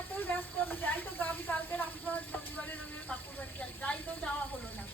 এত ব্যস্ত, আমি যাই তো আমি কালকে রামপুরহাট রবিবারে রবিবারে কাকুর বাড়ি যাই যাই তো যাওয়া হলো না।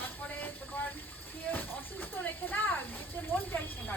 তারপরে তোমার কি অসুস্থ রেখে না, যেতে মন চাইছে না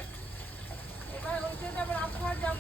এবার ওই জন্য আবার রামপুরহাট যাব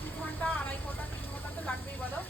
দু ঘণ্টা, আড়াই ঘণ্টা, তিন ঘণ্টা তো লাগবেই বলো।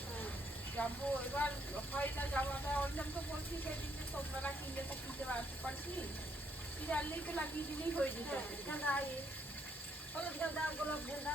যাব এবার, হয় না যাওয়াটা অন্যান্য তো বলছি যে সোমবারা কিনলে তো কিনতে পারছি। কি জানলেই তো লাগিয়ে দিলেই হয়ে যেত। গাঁদা এই হলুদ গাঁদা গোলাপ গাঁদা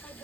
সব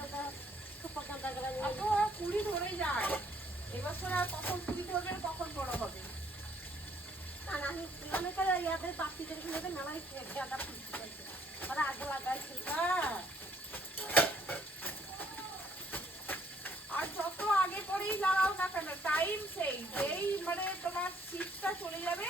আর যত আগে করেই লাগাও না কেন টাইম সেই। যেই মানে তোমার শীতটা চলে যাবে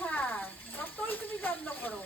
হ্যাঁ যতই তুমি যত্ন করো।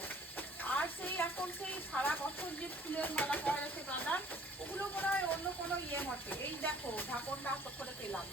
আর সেই এখন সেই সারা বছর যে ফুলের মালা পাওয়া যাচ্ছে গাঁদার ওগুলো মনে হয় অন্য কোনো ইয়ে মতে এই দেখো ঢাকনটা এত করে পেলাম।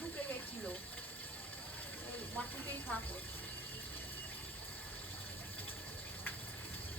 ঢুকে গেছিল। এই মাটিতেই থাকো।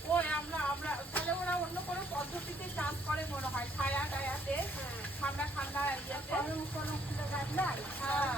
ওই আমরা আমরা তাহলে ওরা অন্য কোনো পদ্ধতিতে চাষ করে মনে হয়। ছায়া টায়াতে হ্যাঁ। ঠান্ডা ঠান্ডা ইয়েতে। কলম ফুলের গাছ নাই? হ্যাঁ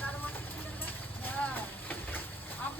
তার মধ্যে ফুলের গাছ হ্যাঁ।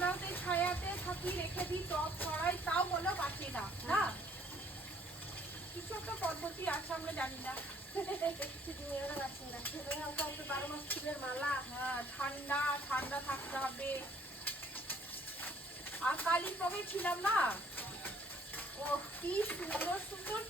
আমরাও ছায়াতে থাকি, রেখে দিই, টপ ছড়াই তাও বলো বাঁচি না না? কিছু একটা পদ্ধতি আছে আমরা জানি না। আর কালিম্পংয়ে ছিলাম না? ও কি সুন্দর সুন্দর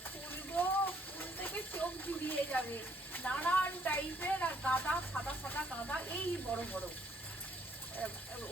ফুল থেকে চোখ জুড়িয়ে যাবে। নানান টাইপের আর গাঁদা, সাদা সাদা গাঁদা, এই বড় বড়।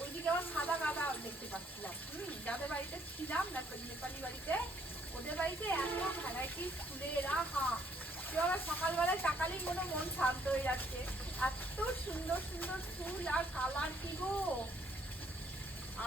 ওইদিকে আবার সাদা গাঁদা দেখতে পাচ্ছিলাম। হুম, যাদের বাড়িতে ছিলাম নেপালি নেপালি বাড়িতে, ওদের বাড়িতে এত ভ্যারাইটি ফুলের, আহা! কেউ আবার সকালবেলায় তাকালেই মনে মন শান্ত হয়ে যাচ্ছে। এত সুন্দর সুন্দর ফুল আর কালার কি গো!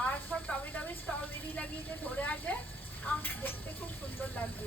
আর সব টবে টবে স্ট্রবেরি লাগিয়েছে, ধরে আছে। আহ, দেখতে খুব সুন্দর লাগবে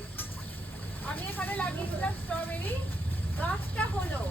আমি এখানে লাগিয়েছিলাম স্ট্রবেরি গাছটা হলো,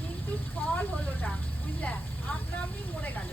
কিন্তু ফল হলো না বুঝলে? আপনা আপনি মরে গেল।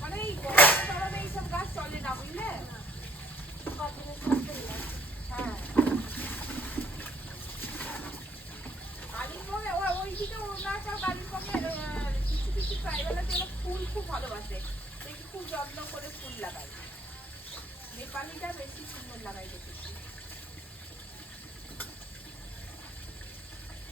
মানে এই গরমের এইসব গাছ চলে না বুঝলে? হ্যাঁ। কালিম্পংয়ে ওইদিকে কালিম্পংয়ের আহ, কিছু কিছু ট্রাইবেল আছে ফুল খুব ভালোবাসে। দেখি খুব যত্ন করে ফুল লাগায়। নেপালিটা বেশি সুন্দর লাগাই দেখেছি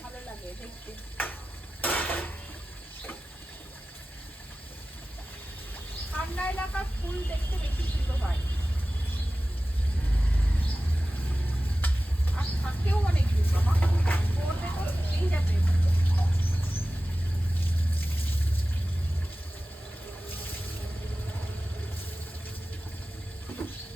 ভালো লাগে দেখতে। ঠান্ডা এলাকার ফুল দেখতে বেশি সুন্দর হয়। আর থাকতেও অনেক দূর বাবা। পড়বে তো যাবে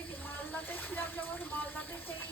মালদাতে মালদাতে ছিলাম মালদাতে সেই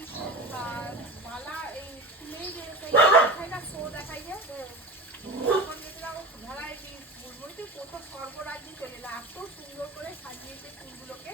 তখন গেছিলাম ভ্যারাইটি ফুল বলছি স্বর্গরাজ্যে চলে এলো এত সুন্দর করে সাজিয়েছে ফুলগুলোকে,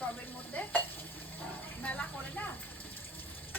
টবের মধ্যে। মেলা করে না,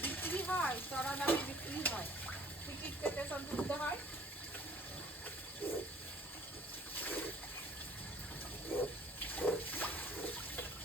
বিক্রি হয়, চড়া দামে বিক্রি হয়। টিকিট কেটে ঢুকতে হয়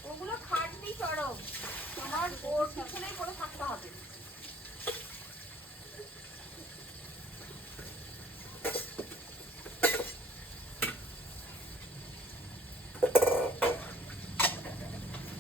ওগুলো খাটনি চরম তোমার ওর পিছনেই করে থাকতে হবে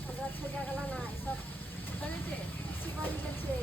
ওরা ছেলে গেলা নাই সব বুঝেছে শিবারি গেছে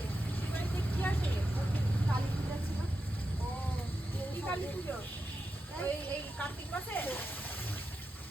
এবারে কি আছে কালী পূজা ছিল ও কি কালী পুজো এই এই কার্তিক মাসে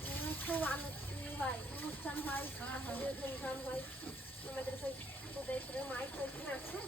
উম, খুব আনন্দ হয় অনুষ্ঠান হয় হ্যাঁ, হ্যাঁ। আমাদের ধুমধাম হয় আমাদের সেই প্রদেশের মাইক ওইখানে আছে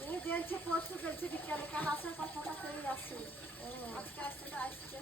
নিয়ে গেছে পরশু গেছে বিকেলে। কাল আসার কথাটা আসছে ও আজকে আসছে তো আসছে।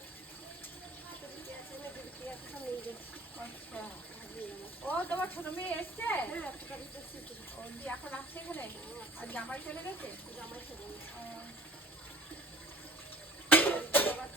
গেছে। আচ্ছা। ও তোমার ছোট মেয়ে এসছে? হ্যাঁ এখন আসছে এখানে? আর জামাই চলে গেছে? জামাই ও, আবার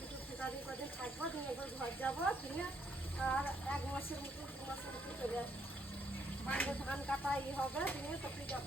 কিছু কদিন থাকব দিন একবার ঘর যাব দিয়ে আর এক মাসের মতো দু মাসের মতো চলে আসব। মাঠে ধান কাটা ই হবে দিয়ে তোকে যাব।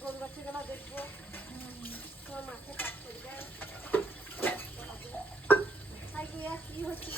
গরু বাচ্চাগুলো দেখব তোমার মাঠে কাজ করবে তাই কি আর কি হচ্ছে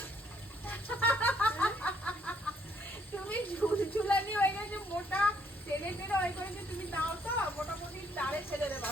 তুমি ঝুলঝুলানি হয়ে গেছে মোটা টেনে টেনে হয়ে গেছে তুমি দাও তো মোটামুটি তারে ছেড়ে দেবে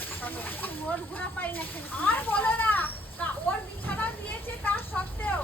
মোর ঘোরা পাই না কেন আর বলো না তা ওর বিছানা দিয়েছে তার সত্ত্বেও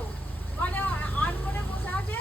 মানে আনমনে বসে আছে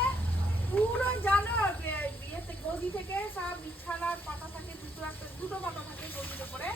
পুরো জানো বে- বিয়েতে গদি থেকে সব বিছানার পাতা থাকে দুটো একটা দুটো পাতা থাকে গদির উপরে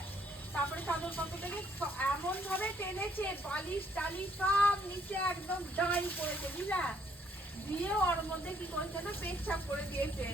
তারপরে চাদর পাতা থেকে এমন ভাবে টেনেছে বালিশ টালিশ সব নিচে ডাই পড়েছে বুঝলা? দিয়ে ওর মধ্যে কি করেছে না? পেচ্ছাপ করে দিয়েছে।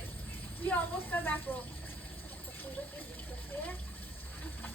কি অবস্থা দেখো।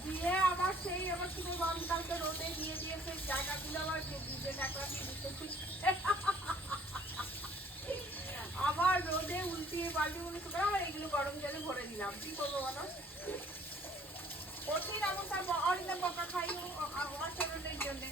দিয়ে আবার সেই আবার শুধু গরমকালকে রোদে দিয়ে দিয়ে সেই জায়গাগুলো আবার ভিজে টাকা দিয়ে দিতেছি। আবার রোদে উল্টিয়ে বালতিগুলো শুধু আবার এগুলো গরম জলে ভরে দিলাম। কি করব বলো? কঠিন অবস্থা অরিন্দা বকা খাই শরীরের জন্য।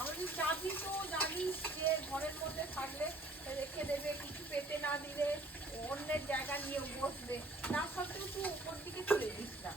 আমি চাবি তো জানিস যে ঘরের মধ্যে থাকলে রেখে দেবে, কিছু পেতে না দিলে, অন্যের জায়গা নিয়ে বসবে তার সত্ত্বেও তুই উপর দিকে তুলে দিস না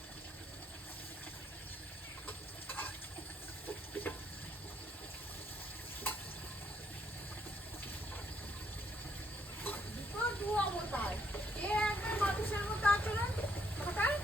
দুটো দু অবতার এ একবার মানুষের মতো আচরণ ঘটায়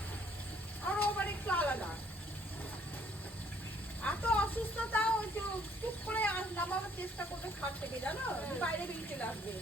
আর ও আবার একটু আলাদা এত অসুস্থতা ওই যে চুপ করে আস নামাবার চেষ্টা করবে খাট থেকে জানো বাইরে বেরিয়ে চলে আসবে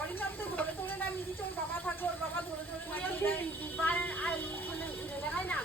অরিন্দম তো ধরে ধরে নামিয়ে দিচ্ছে ওর বাবা থাকে ওর বাবা ধরে ধরে নামিয়ে দেয় দেখায় না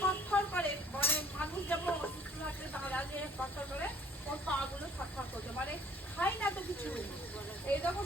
থরথর করে মানে মানুষ যেমন থাকলে তার মানে খাই না তো কিছু। এই দেখো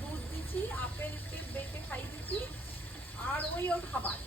দুধ দিচ্ছি আপেলকে বেটে খাই দিচ্ছি, আর ওই ওর খাবার।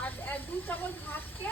আর দু চামচ ভাতকে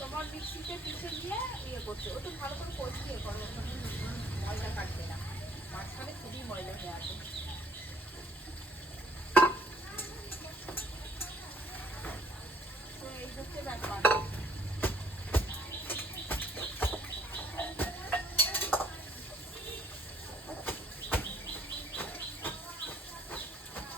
তোমার মিক্সিতে পিষে দিয়ে ইয়ে করছে। ও তো ভালো করে করছি ইয়ে করো। ময়দা কাটবে না। মাঝখানে খুবই ময়দা হয়ে আছে। তো এই হচ্ছে ব্যাপার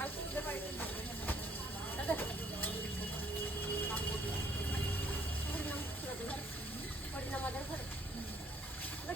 আর শুনতে পারি না।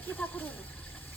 কি ঠাকুর হলো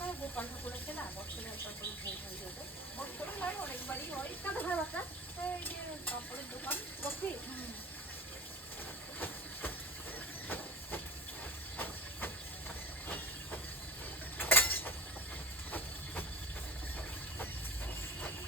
আর গোপাল ঠাকুরেছে না বছরে একবার করে ভোগ হয়ে যেত বছরে হয় অনেকবারই হয় কত ঘর বাচ্চা এই যে কাপড়ের দোকান বক্সি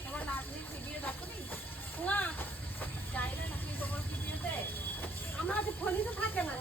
তোমার নাতনির ভিডিও দেখো নি না যাই না নাকি তোমার ভিডিওতে আমার কাছে ফোনই তো থাকে না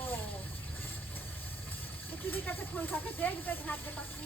কিছুদিন কাছে ফোন থাকে দেখবে ঘাটবে তখন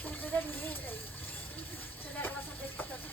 শুনতে নিয়ে যাই ছেলে একবার সাথে দেখতে হবে।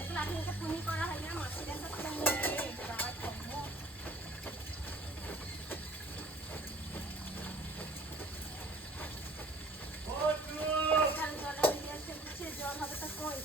এগুলো এখন একটা ফোনই করা হয় না মাসির একটা ফোন নিয়ে তার সম্ভব এখানে জল হয়ে গেছে বুঝছে জল হবে তো কই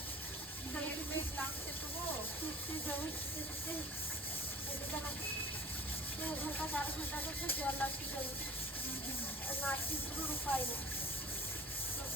মেয়ের মেয়ে লাগছে তো গো মিষ্টি জমি দিচ্ছে এদিকে না তিন ঘণ্টা চার ঘণ্টা করছে জল লাগছে জমি নাচি শুরু পাই না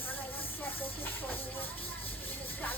মানে এবার চেপে শেষ করে নিয়ে না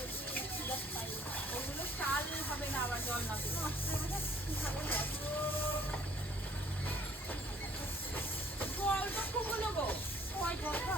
ওগুলো চাল হবে না আবার জল লাগবে জল তো খুব গো ওই জলটা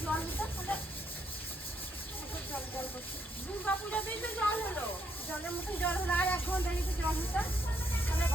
জল দিতে তাহলে জল জল করছে তো জল হলো জলের মতো জল হলে আর এক ঘণ্টা যদি জল হতো তাহলে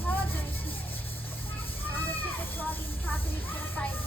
ভালো জিনিস আমাদের থেকে লিটার পাইপ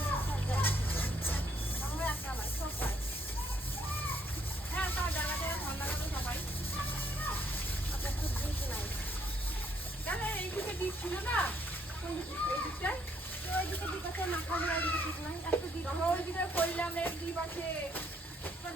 ছিল না এই দিকটায় তো ওইদিকে দিক আছে মাথা ওইদিকে দিক নাই একটু দিক আমরা ওই দিকে করলাম এর দ্বীপ আছে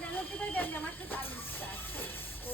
জানার দিকে দেখলে আমার তো তার ইচ্ছা ও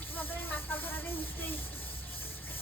তোমাদের নাকাল ধরা নিশ্চয়ই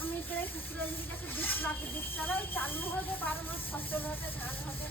আমি প্রায় কুকুরের দিকে একটা দিক লাগে দিক চালাই চালু হবে বারো মাস ফসল হবে ধান হবে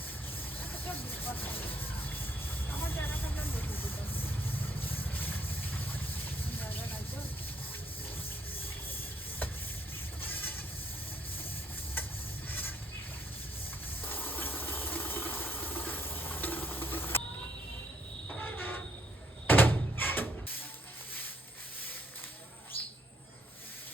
একটা দিক কথা আমার জায়গাটা আমরা বসে দিতাম জায়গা নাই তো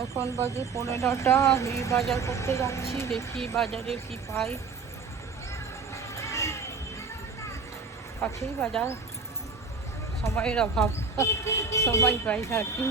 এখন বাজে পনেরোটা, আমি বাজার করতে যাচ্ছি, দেখি বাজারে কি পাই। কাছেই বাজার। সময়ের অভাব সময় পাই থাকি।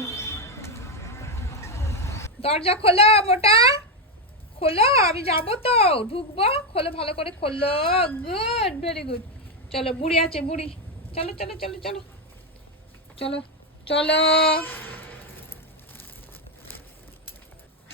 দরজা খোলো মোটা খোলো, আমি যাব তো, ঢুকবো। খোলো, ভালো করে খোলো। গুড ভেরি গুড চলো, বুড়ি আছে, বুড়ি। চলো চলো চলো চলো। চলো চলো।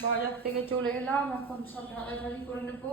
বাজার থেকে চলে এলাম এখন সব ঢালাঢালি করে নেব।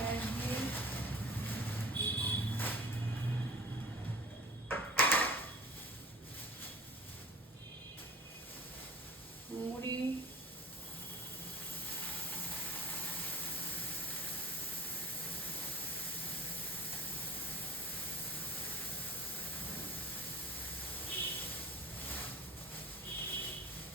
Amen.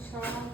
শাক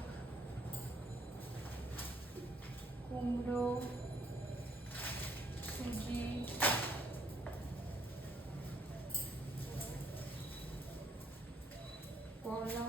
কুমড়ো সুজি কলা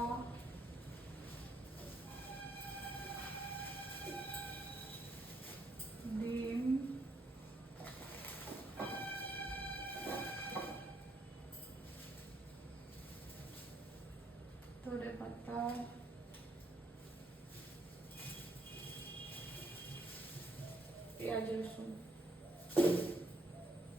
ডিম ধরে পাতা পেঁয়াজ রসুন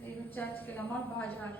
এই হচ্ছে আজকে আমার বাজার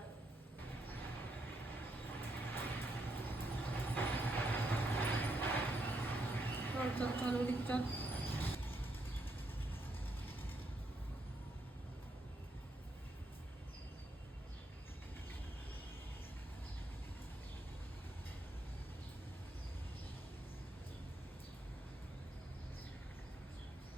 চল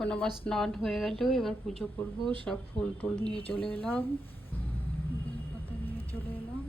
এখন আমার স্নান হয়ে গেল, এবার পুজো করব, সব ফুল টুল নিয়ে চলে এলাম। নিয়ে চলে এলাম।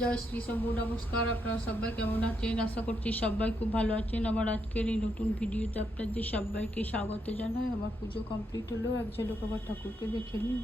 জয় শ্রী শম্ভু, নমস্কার আপনারা সবাই কেমন আছেন? আশা করছি সবাই খুব ভালো আছেন। আমার আজকের এই নতুন ভিডিওতে আপনাদের সবাইকে স্বাগত জানাই। আমার পুজো কমপ্লিট হলো এক ঝলক আবার ঠাকুরকে দেখে নিন।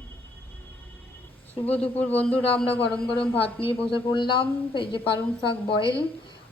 শুভ দুপুর বন্ধুরা, আমরা গরম গরম ভাত নিয়ে বসে পড়লাম। এই যে পালং শাক বয়েল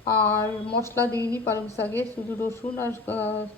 আর মশলা দিইনি পালং শাকে, শুধু রসুন আর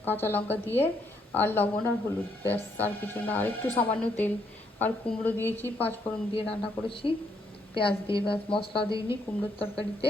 কাঁচা লঙ্কা দিয়ে, আর লবণ আর হলুদ, ব্যাস, আর কিছু না। আর একটু সামান্য তেল, আর কুমড়ো দিয়েছি পাঁচ ফোড়ন দিয়ে রান্না করেছি, পেঁয়াজ দিয়ে ব্যাস, মশলা দিইনি কুমড়োর তরকারিতে।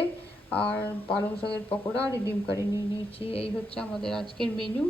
আর পালং শাকের পকোড়া আর ডিম কারি নিয়ে নিয়েছি। এই হচ্ছে আমাদের আজকের মেনু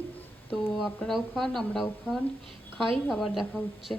তো আপনারাও খান, আমরাও খান, খাই, আবার দেখা হচ্ছে।